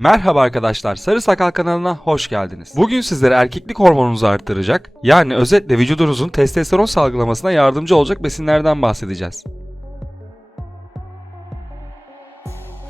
Merhaba arkadaşlar, Sarı Sakal kanalına hoş geldiniz. Bugün sizlere erkeklik hormonunuzu arttıracak, yani özetle vücudunuzun testosteron salgılamasına yardımcı olacak besinlerden bahsedeceğiz.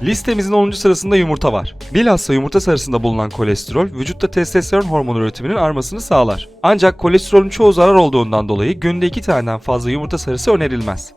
Listemizin 10. sırasında yumurta var. Bilhassa yumurta sarısında bulunan kolesterol vücutta testosteron hormonu üretiminin artmasını sağlar. Ancak kolesterolün çoğu zarar olduğundan dolayı günde 2 taneden fazla yumurta sarısı önerilmez.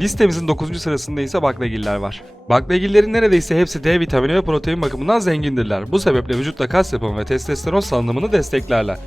Listemizin 9. sırasında ise baklagiller var. Baklagillerin neredeyse hepsi D vitamini ve protein bakımından zengindirler. Bu sebeple vücutta kas yapımı ve testosteron salınımını desteklerler.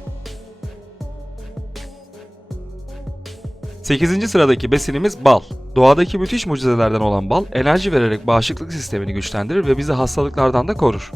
8. sıradaki besinimiz bal. Doğadaki müthiş mucizelerden olan bal, enerji vererek bağışıklık sistemini güçlendirir ve bizi hastalıklardan da korur.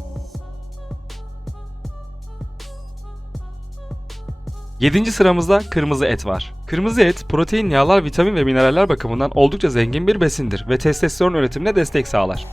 7. sıramızda kırmızı et var. Kırmızı et, protein, yağlar, vitamin ve mineraller bakımından oldukça zengin bir besindir ve testosteron üretimine destek sağlar.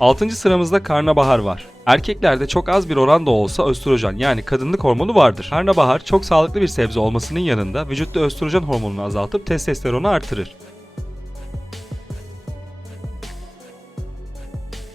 6. sıramızda karnabahar var. Erkeklerde çok az bir oranda olsa östrojen yani kadınlık hormonu vardır. Karnabahar çok sağlıklı bir sebze olmasının yanında vücutta östrojen hormonunu azaltıp testosteronu artırır.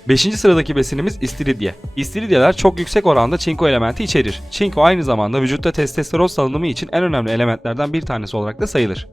5. sıradaki besinimiz istiridye. İstiridyeler çok yüksek oranda çinko elementi içerir. Çinko aynı zamanda vücutta testosteron salınımı için en önemli elementlerden bir tanesi olarak da sayılır.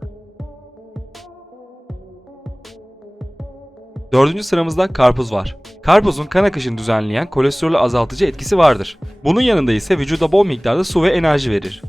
Dördüncü sıramızda karpuz var. Karpuzun kan akışını düzenleyen kolesterolü azaltıcı etkisi vardır. Bunun yanında ise vücuda bol miktarda su ve enerji verir.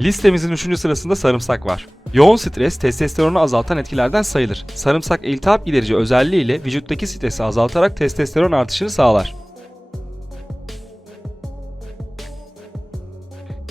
Listemizin 3. sırasında sarımsak var. Yoğun stres testosteronu azaltan etkilerden sayılır. Sarımsak iltihap giderici özelliğiyle vücuttaki stresi azaltarak testosteron artışını sağlar.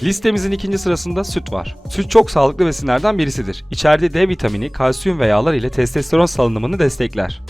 Listemizin ikinci sırasında süt var. Süt çok sağlıklı besinlerden birisidir. İçerdiği D vitamini, kalsiyum ve yağlar ile testosteron salınımını destekler.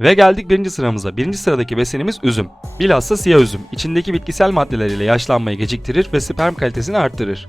Ve geldik birinci sıramıza. Birinci sıradaki besinimiz üzüm. Bilhassa siyah üzüm. İçindeki bitkisel maddeler ile yaşlanmayı geciktirir ve sperm kalitesini arttırır.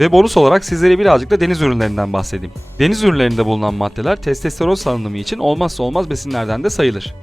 Ve bonus olarak sizlere birazcık da deniz ürünlerinden bahsedeyim. Deniz ürünlerinde bulunan maddeler testosteron salınımı için olmazsa olmaz besinlerden de sayılır.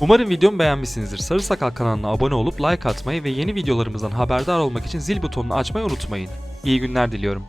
Umarım videomu beğenmişsinizdir. Sarı Sakal kanalına abone olup like atmayı ve yeni videolarımızdan haberdar olmak için zil butonunu açmayı unutmayın. İyi günler diliyorum.